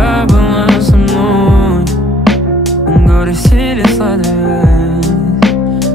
всегда была со мной. Горе силе сладость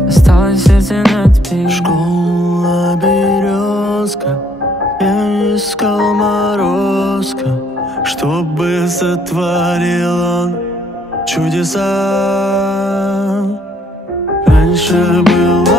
Осталось сердце на тебе Школа березка Я искал морозка Чтобы сотворил он чудеса. Раньше было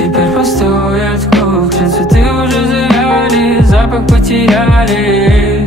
Теперь пустует кухня Цветы уже завяли, запах потеряли.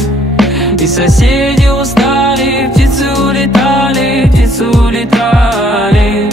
И соседи устали, птицы улетали, птицы улетали.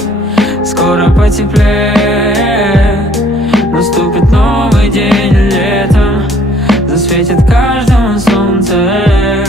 Скоро потеплеет, наступит новый день лета. Засветит каждому солнце.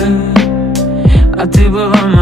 А ты была моим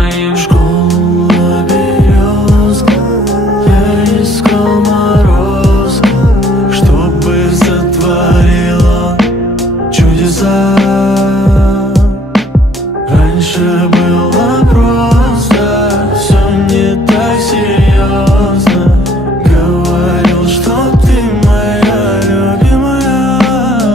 sun.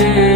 yeah.